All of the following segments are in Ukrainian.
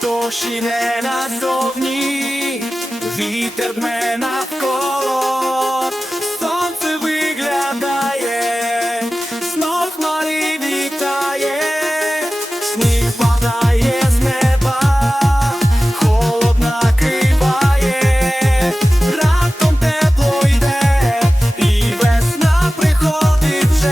Tošine na zovní, vítr mě na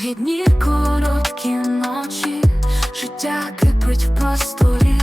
Довгі дні, короткі ночі, життя кипить в просторі,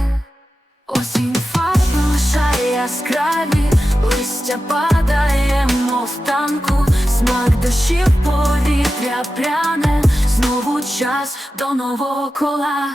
осінь фарби лишає яскраві, листя падає, мов танку, смак дощів повітря пряне, знову час до нового кола,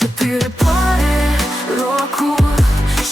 чотири пари року,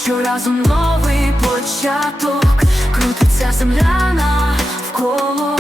що разом новий початок, крутиться земляна вколо.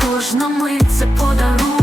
Кожна мить це подарунок.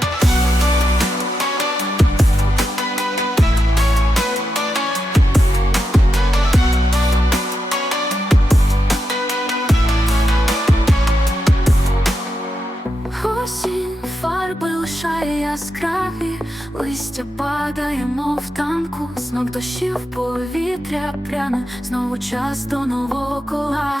Листя падає, мов танку, Смак дощів повітря пряне, знову час до нового кола.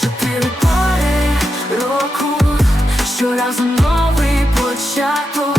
Чотири пори року, щоразу новий початок,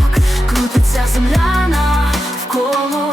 крутиться земля навколо,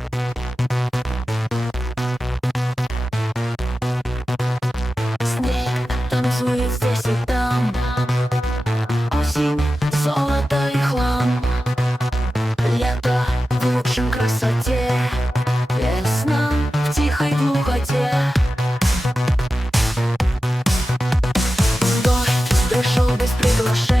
без приглашения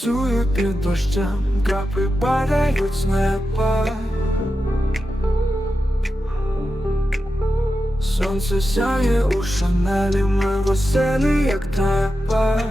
Танцюю під дощем, капи падають з неба. Сонце сяє у шанелі, ми веселі, як треба.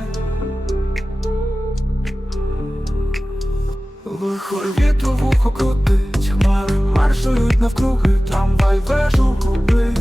Лихо вітру вухо крутить, хмари маршують навкруги, трамвай вежу губить.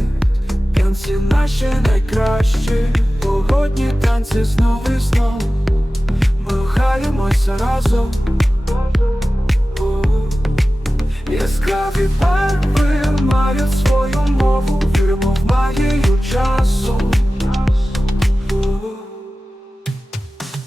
П'янці наші найкращі, погодні танці знов і знов. Ми рухаємося разом Яскраві барви мають свою мову Віримо в магію часу.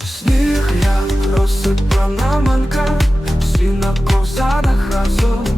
Сніг як розсипа на манка Всі на ковзанах разом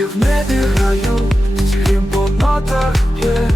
Блискавки в небі грають, грім по нотах б'є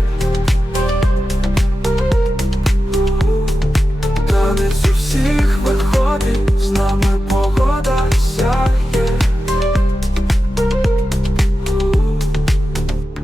Танець у всіх виходить, з нами погода сяє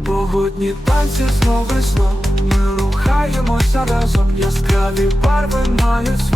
Погодні танці знов і знов Ми рухаємося разом Яскраві барви мають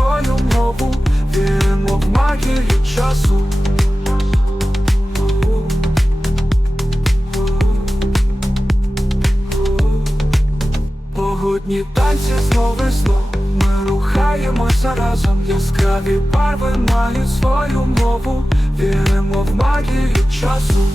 Тримаємося разом, яскраві барви мають свою мову, віримо в магію часу,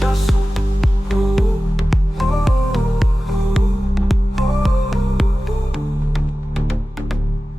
часу.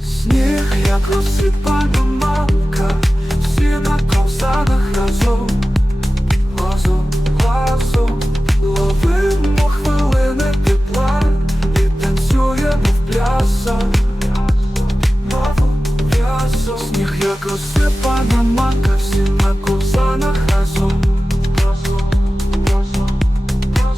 Сніг як розсипано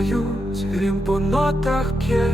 грають, грім по нотах п'є.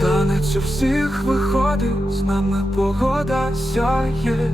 Танець у всіх виходить, з нами погода сяє,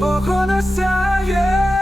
погода сяє,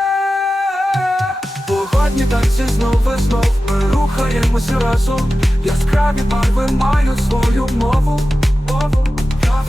погодні танці знов і знов ми рухаємося разом, яскраві барви мають свою мову, мову,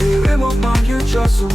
віримо в магію часу.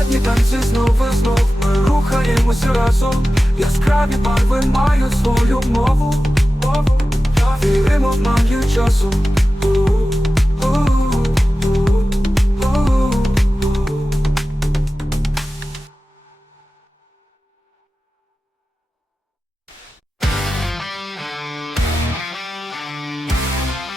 Погодні танці знов і знов ми рухаємося разом, яскраві барви мають свою мову, мову. Віримо в магію часу.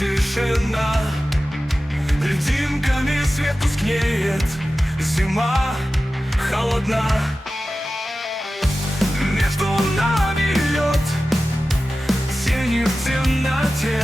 Тишина. Льдинками свет тускнеет, зима холодна. Между нами лед, тени в темноте.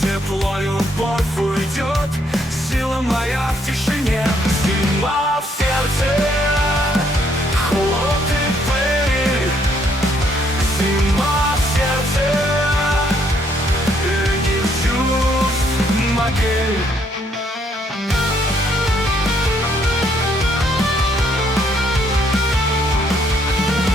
Тепло любовь уйдет, сила моя в тишине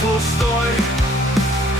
пустой,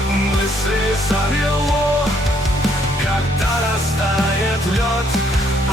мысли завело Когда растает лед,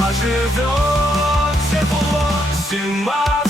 оживет тепло. Зима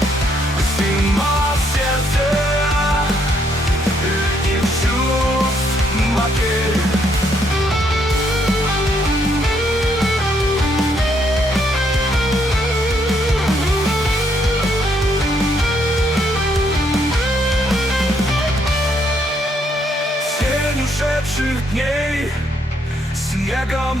Снегом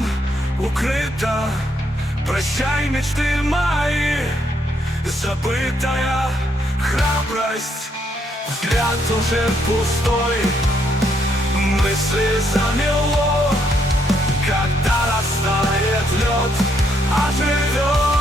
укрыта. Прощай, мечты мои Забытая храбрость. Взгляд уже пустой Мысли замело. Когда растает лед Оживет